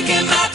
making my